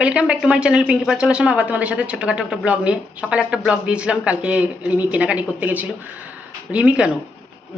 Welcome back to my channel Pinky পার চলে আসলাম আবার তোমাদের সাথে ছোট্টখাটো একটা ব্লগ নিয়ে। সকালে একটা ব্লগ দিয়েছিলাম, কালকে রিমি কেনাকাটি করতে গেছিল। রিমি কেন?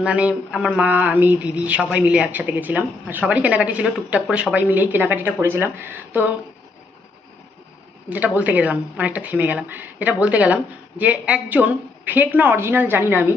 মানে আমার মা, আমি, দিদি সবাই মিলে একসাথে গেছিলাম। আর সবারই কেনাকাটি ছিল, টুকটাক করে সবাই মিলেই কেনাকাটিটা করেছিলাম। তো যেটা বলতে গেলাম, অনেকটা থেমে গেলাম। যেটা বলতে গেলাম যে একজন ফেক না অরিজিনাল জানি না আমি।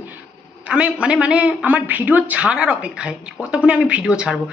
আমি মানে মানে আমার ভিডিও ছাড়ার অপেক্ষায় কতক্ষণে আমি ভিডিও ছাড়বো?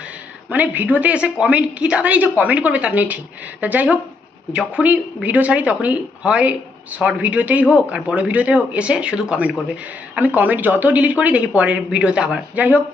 মানে ভিডিওতে এসে কমেন্ট কী তাড়াতাড়ি যে কমেন্ট করবে তার নেই ঠিক। তা যাই হোক যখনই ভিডিও ছাড়ি, তখনই হয় শর্ট ভিডিওতেই হোক আর বড় ভিডিওতে হোক, এসে শুধু কমেন্ট করবে। আমি কমেন্ট যত ডিলিট করি, দেখি পরের ভিডিওতে আবার। যাই হোক,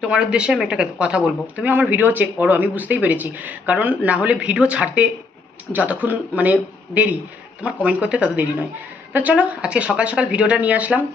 তোমার উদ্দেশ্যে আমি একটা কথা বলব। তুমি আমার ভিডিও চেক করো, আমি বুঝতেই পেরেছি। কারণ না হলে ভিডিও ছাড়তে যতক্ষণ মানে দেরি, তোমার কমেন্ট করতে তত দেরি নয়। তা চলো, আজকে সকাল সকাল ভিডিওটা নিয়ে আসলাম।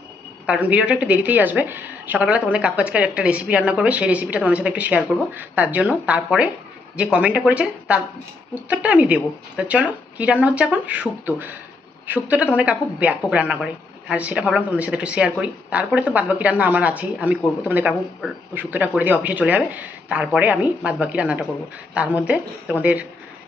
কারণ ভিডিওটা একটু দেরিতেই আসবে। সকালবেলা তোমাদের কাকু আজকে একটা রেসিপি রান্না করবে, সেই রেসিপিটা তোমাদের সাথে একটু শেয়ার করব। তার জন্য তারপরে যে কমেন্টটা করেছে, তার উত্তরটা আমি দেবো। তো চলো, কী রান্না হচ্ছে এখন? শুক্তো। শুক্তোটা তোমাদের কাকু ব্যাপক রান্না করে। আর সেটা ভাবলাম তোমাদের সাথে একটু শেয়ার করি। তারপরে তো বাদবাকি রান্না আমার আছেই, আমি করব। তোমাদের কাকু শুক্তোটা করে দিয়ে অফিসে চলে যাবে। তারপরে আমি বাদবাকি রান্নাটা করব। তার মধ্যে তোমাদের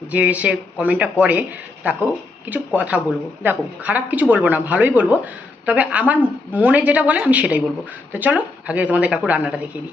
যে সে কমেন্টটা করে, তাকেও কিছু কথা বলব। দেখো, খারাপ কিছু বলব না, ভালোই বলব। তবে আমার মনে যেটা বলে, আমি সেটাই বলব। তো চলো, আগে তোমাদের কাকু রান্নাটা দেখিয়ে দিই।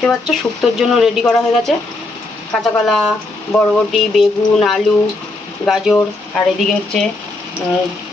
দেখতে পাচ্ছ শুক্তোর জন্য রেডি করা হয়ে গেছে। কাঁচা কলা বরবটি বেগুন আলু গাজর আর এদিকে হচ্ছে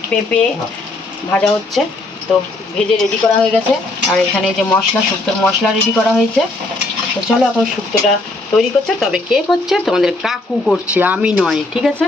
পেঁপে ভাজা হচ্ছে। তো ভেজে রেডি করা হয়ে গেছে। আর এখানে যে মশলা শুক্তোর মশলা রেডি করা হয়েছে। তো চলো এখন শুক্তোটা তৈরি করছে। তবে কে করছে? তোমাদের কাকু করছে আমি নয় ঠিক আছে?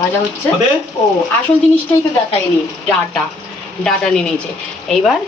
ভাজা হচ্ছে। ও আসল জিনিসটাই তো দেখায়নি ডাটা। ডাটা নিয়ে নিয়েছে। এইবার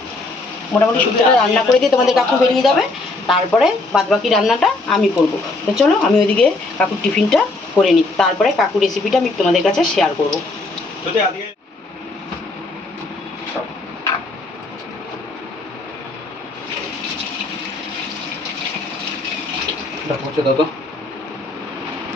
মোটামুটি শুক্তোটা রান্না করে দিয়ে তোমাদের কাকু বেরিয়ে যাবে। তারপরে বাদবাকি রান্নাটা আমি করব। তো চলো আমি ওইদিকে কাকুর টিফিনটা করে নিই। তারপরে কাকুর রেসিপিটা আমি তোমাদের কাছে শেয়ার করব।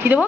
কি দেবো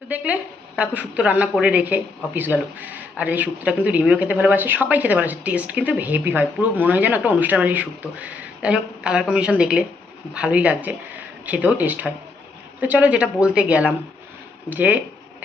তো দেখলে কাকু শুক্তো রান্না করে রেখে অফিস গেল। আর এই শুক্তোটা কিন্তু রিমিও খেতে ভালোবাসে, সবাই খেতে ভালোবাসে। টেস্ট কিন্তু হেভি হয়, পুরো মনে হয় যেন একটা অনুষ্ঠান বাড়ির শুক্তো। যাই হোক কালার কম্বিনেশন দেখলে ভালোই লাগছে, খেতেও টেস্ট হয়। তো চলো যেটা বলতে গেলাম যে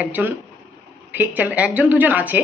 একজন ফেক চ্যানেল একজন দুজন আছে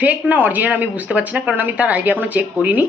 ফেক না অরিজিনাল আমি বুঝতে পারছি না, কারণ আমি তার আইডিয়া এখনও চেক করিনি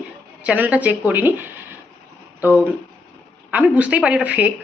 চ্যানেলটা চেক করিনি। তো আমি বুঝতেই পারি ওটা ফেক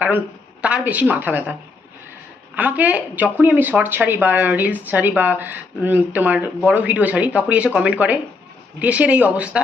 কারণ তার বেশি মাথা ব্যথা। আমাকে যখনই আমি শর্ট ছাড়ি বা রিলস ছাড়ি বা তোমার বড় ভিডিও ছাড়ি, তখনই এসে কমেন্ট করে, দেশের এই অবস্থা,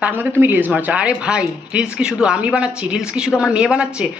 তার মধ্যে তুমি রিলস মারছো। আরে ভাই রিলস কি শুধু আমি বানাচ্ছি? রিলস কি শুধু আমার মেয়ে বানাচ্ছে?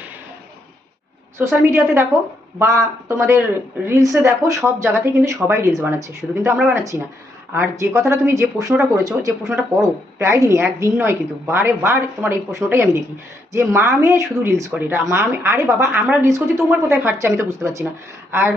সোশ্যাল মিডিয়াতে দেখো, বা তোমাদের রিলসে দেখো, সব জায়গাতেই কিন্তু সবাই রিলস বানাচ্ছে। শুধু কিন্তু আমরা বানাচ্ছি না। আর যে কথাটা তুমি যে প্রশ্নটা করেছ, যে প্রশ্নটা করো, প্রায় দিনই, একদিন নয় কিন্তু, বারে বার তোমার এই প্রশ্নটাই আমি দেখি। যে মা মেয়ে শুধু রিলস করে, এটা মা আরে বাবা, আমরা রিলস করছি, তোমার কোথায় ফাটছে আমি তো বুঝতে পারছি না। আর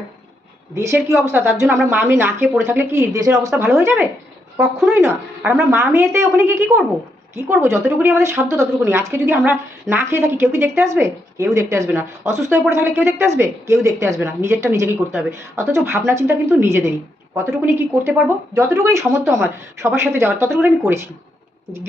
দেশের কি অবস্থা? তার জন্য আমরা মা মেয়ে না খেয়ে পড়ে থাকলে কি দেশের অবস্থা ভালো হয়ে যাবে? কখনোই না। আর আমরা মা মেয়েতে ওখানে গিয়ে কী করব? কী করব? যতটুকুনি আমাদের সাধ্য, ততটুকুনি। আজকে যদি আমরা না খেয়ে থাকি, কেউ কি দেখতে আসবে? কেউ দেখতে আসবে না। অসুস্থ হয়ে পড়ে থাকলে কেউ দেখতে আসবে? কেউ দেখতে আসবে না। নিজেরটা নিজেকেই করতে হবে। অথচ ভাবনা চিন্তা কিন্তু নিজেদেরই। কতটুকুনি কি করতে পারব? যতটুকুনি সমর্থ আমার, সবার সাথে যাওয়ার, ততটুকুনি আমি করেছি।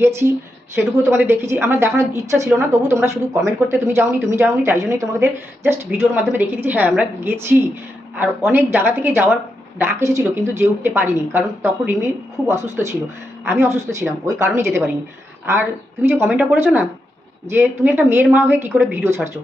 গেছি সেটুকু তোমাদের দেখেছি। আমার দেখানোর ইচ্ছা ছিল না, তবু তোমরা শুধু কমেন্ট করতে তুমি যাওনি তুমি যাওনি, তাই জন্যই তোমাদের জাস্ট ভিডিওর মাধ্যমে দেখিয়ে দিচ্ছি হ্যাঁ আমরা গেছি। আর অনেক জায়গা থেকে যাওয়ার ডাক এসেছিল, কিন্তু যে উঠতে পারিনি, কারণ তখন রিমি খুব অসুস্থ ছিল। আমি অসুস্থ ছিলাম, ওই কারণেই যেতে পারিনি। আর তুমি যে কমেন্টটা করেছ না, যে তুমি একটা মেয়ের মা হয়ে কী করে ভিডিও ছাড়ছো?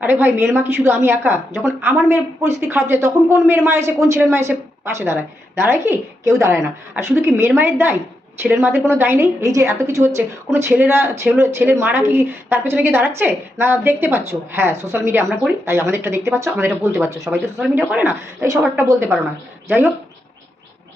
আরে ভাই, মেয়ের মা কি শুধু আমি একা? যখন আমার মেয়ের পরিস্থিতি খারাপ যায়, তখন কোন মেয়ের মা এসে, কোন ছেলের মা এসে পাশে দাঁড়ায়। দাঁড়ায় কি? কেউ দাঁড়ায় না। আর শুধু কি মেয়ের মায়ের দায়? ছেলের মাদের কোনো দায় নেই? এই যে এত কিছু হচ্ছে, কোনো ছেলেরা, ছেলে, ছেলের মারা কি তার পেছনে গিয়ে দাঁড়াচ্ছে? না দেখতে পাচ্ছ? হ্যাঁ সোশ্যাল মিডিয়া আমরা করি, তাই আমাদেরটা দেখতে পাচ্ছ আমাদেরটা বলতে পারছ। সবাই তো সোশ্যাল মিডিয়া করে না, তাই সবারটা বলতে পারো না। যাই হোক,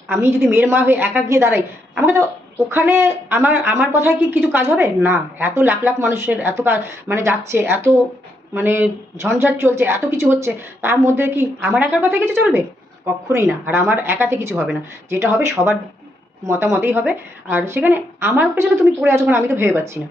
আমি যদি মেয়ের মা হয়ে একা গিয়ে দাঁড়াই, আমাকে তো ওখানে আমার আমার কথায় কি কিছু কাজ হবে? না। এত লাখ লাখ মানুষের, এত কাজ মানে যাচ্ছে, এত মানে ঝঞ্ঝাট চলছে, এত কিছু হচ্ছে, তার মধ্যে কি আমার একার কথায় কিছু চলবে? কখনোই না। আর আমার একাতে কিছু হবে না। যেটা হবে সবার মতামতেই হবে। আর সেখানে আমার পেছনে তুমি পড়ে আছো আমি তো ভেবে পাচ্ছি না।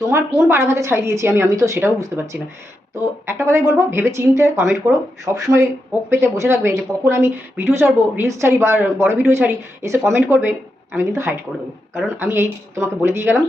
তোমার কোন পাড়া ভাতে ছাই দিয়েছি আমি আমি তো সেটাও বুঝতে পারছি না। তো একটা কথাই বলব ভেবে চিনতে কমেন্ট করো। সবসময় ওক পেতে বসে থাকবে যে কখন আমি ভিডিও ছাড়বো রিলস ছাড়ি বা বড় ভিডিও ছাড়ি, এসে কমেন্ট করবে, আমি কিন্তু হাইড করে দেবো। কারণ আমি এই তোমাকে বলে দিয়ে গেলাম।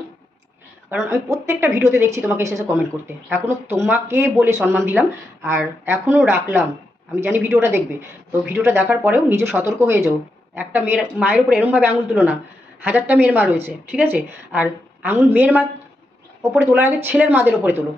কারণ আমি প্রত্যেকটা ভিডিওতে দেখছি তোমাকে এসে এসে কমেন্ট করতে। এখনও তোমাকে বলে সম্মান দিলাম। আর এখনও রাখলাম আমি জানি ভিডিওটা দেখবে। তো ভিডিওটা দেখার পরেও নিজে সতর্ক হয়ে যাও। একটা মেয়ের, মায়ের উপরে এরমভাবে আঙুল তুলো না। হাজারটা মেয়ের মা রয়েছে, ঠিক আছে? আর আঙুল মেয়ের মা ওপরে তোলার আগে ছেলের মাদের ওপরে তোলো।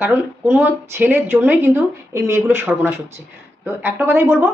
কারণ কোনো ছেলের জন্যই কিন্তু এই মেয়েগুলো সর্বনাশ হচ্ছে। তো একটা কথাই বলব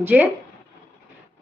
যে,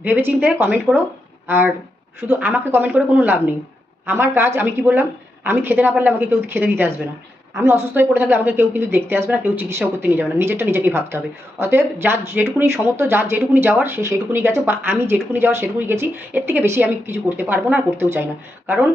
ভেবেচিন্তে কমেন্ট করো। আর শুধু আমাকে কমেন্ট করে কোনো লাভ নেই। আমার কাজ, আমি কি বললাম? আমি খেতে না পারলে আমাকে কেউ খেতে দিতে আসবে না। আমি অসুস্থ হয়ে পড়ে থাকলে আমাকে কেউ কিন্তু দেখতে আসবে না, কেউ চিকিৎসাও করতে নিয়ে যাবে না। নিজেরটা নিজেকেই ভাবতে হবে। অতএব যার যেটুকুনি সমর্থ, যার যেটুকুনি যাওয়ার, সে সেটুকুনি গেছে বা আমি যেটুকুনি যাওয়ার, সেটুকুনি গেছি, এর থেকে বেশি আমি কিছু করতে পারব না করতেও চাই না। কারণ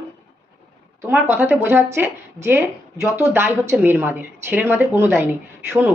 তোমার কথাতে বোঝা যাচ্ছে যে যত দায় হচ্ছে মেয়ের মাদের, ছেলের মাদের কোনো দায় নেই। শোনো,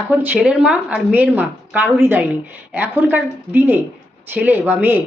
এখন ছেলের মা আর মেয়ের মা কারোরই দায় নেই। এখনকার দিনে ছেলে বা মেয়ে,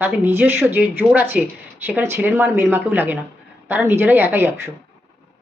তাদের নিজস্ব যে জোর আছে, সেখানে ছেলের মা আর মেয়ের মাকেও লাগে না। তারা নিজেরাই একাই একশো।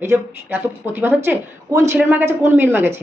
এই যে এত প্রতিবাদ হচ্ছে, কোন ছেলের মা গেছে, কোন মেয়ের মা গেছে?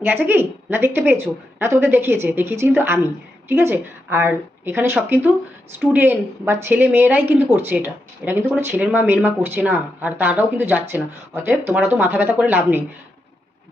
গেছে কি? না দেখতে পেয়েছ? না তোমাদের দেখিয়েছে, দেখিয়েছি কিন্তু আমি, ঠিক আছে? আর এখানে সব কিন্তু স্টুডেন্ট বা ছেলে মেয়েরাই কিন্তু করছে এটা। এটা কিন্তু কোনো ছেলের মা, মেয়ের মা করছে না, আর তারাও কিন্তু যাচ্ছে না। অতএব তোমার অত মাথা ব্যথা করে লাভ নেই।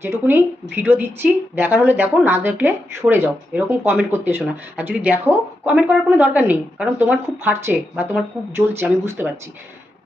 যেটুকুনি ভিডিও দিচ্ছি, দেখার হলে দেখো, না দেখলে সরে যাও। এরকম কমেন্ট করতে এসো না। আর যদি দেখো কমেন্ট করার কোনো দরকার নেই। কারণ তোমার খুব ফাটছে বা তোমার খুব জ্বলছে, আমি বুঝতে পারছি।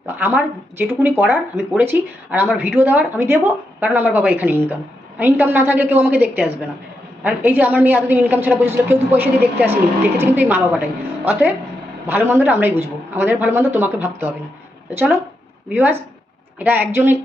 তো আমার যেটুকুনি করার আমি করেছি, আর আমার ভিডিও দেওয়ার আমি দেবো, কারণ আমার বাবা এখানে ইনকাম আর ইনকাম না থাকলে কেউ আমাকে দেখতে আসবে না। আর এই যে আমার মেয়ে এতদিন ইনকাম ছাড়া বসেছিল, কেউ দু পয়সা দিয়ে দেখতে আসেনি। দেখেছি কিন্তু এই মা বাবাটাই। অতএব ভালো মন্দটা আমরাই বুঝব। আমাদের ভালো মন্দ তোমাকে ভাবতে হবে না। তো চলো ভিউয়ার্স এটা একজনের,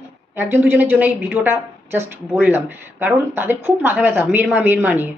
একজন দুজনের জন্য এই ভিডিওটা জাস্ট বললাম। কারণ তাদের খুব মাথা ব্যথা, মেয়ের মা মেয়ের মা নিয়ে।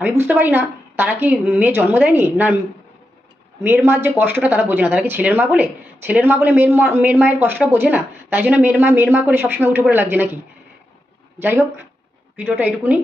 আমি বুঝতে পারি না, তারা কি মেয়ে জন্ম দেয়নি, না মেয়ের মার যে কষ্টটা তারা বোঝে না। তারা কি ছেলের মা বলে? ছেলের মা বলে মেয়ের মা, মেয়ের মায়ের কষ্টটা বোঝে না? তাই জন্য মেয়ের মা মেয়ের মা করে সবসময় উঠে পড়ে লাগছে নাকি? যাই হোক, ভিডিওটা এটুকুনি।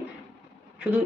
শুধু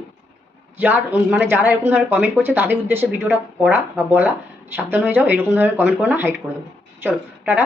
যার মানে যারা এরকম ধরনের কমেন্ট করছে, তাদের উদ্দেশ্যে ভিডিওটা করা বা বলা, সাবধান হয়ে যাও, এরকম ধরনের কমেন্ট করো না হাইড করে দেবো। চলো, tata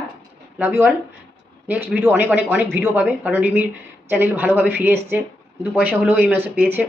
love you all next video অনেক অনেক অনেক ভিডিও পাবে, কারণ রিমির চ্যানেল ভালোভাবে ফিরে এসছে। দু পয়সা হলেও এই মাসে পেয়েছে।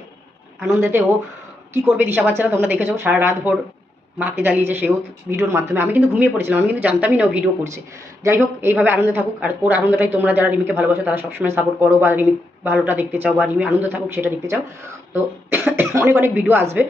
আনন্দেতে ও কী করবে দিশা না তোমরা দেখেছ, সারা রাত ভোর মাকে জ্বালিয়েছে, সেও ভিডিওর মাধ্যমে। আমি কিন্তু ঘুমিয়ে পড়েছিলাম, আমি কিন্তু জানতামই না ও ভিডিও করছে। যাই হোক, এইভাবে আনন্দে থাকুক, আর ওর আনন্দটাই তোমরা যারা রিমিকে ভালোবাসো, তারা সবসময় সাপোর্ট করো, বা রিমি ভালোটা দেখতে চাও, বা রিমি আনন্দ থাকুক, সেটা দেখতে চাও। তো অনেক অনেক ভিডিও আসবে।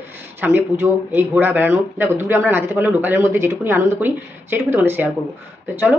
সামনে পুজো, এই ঘোরা, বেড়ানো। দেখো, দূরে আমরা না যেতে পারলেও লোকালের মধ্যে যেটুকুনি আনন্দ করি সেটুকু তোমাদের শেয়ার করব। তো চলো,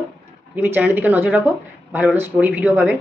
রিমির চ্যানেলের দিকে নজর রাখো, ভালো ভালো স্টোরি ভিডিও পাবে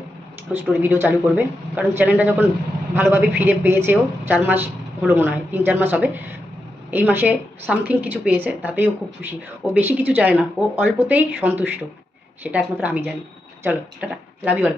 স্টোরি ভিডিও চালু করবে। কারণ চ্যানেলটা যখন ভালোভাবে ফিরে পেয়েছেও চার মাস হলো মনে হয়, তিন চার মাস হবে। এই মাসে সামথিং কিছু পেয়েছে, তাতেই ও খুব খুশি। ও বেশি কিছু চায় না, ও অল্পতেই সন্তুষ্ট। সেটা একমাত্র আমি জানি। চলো, টাটা লাভ ইউ অল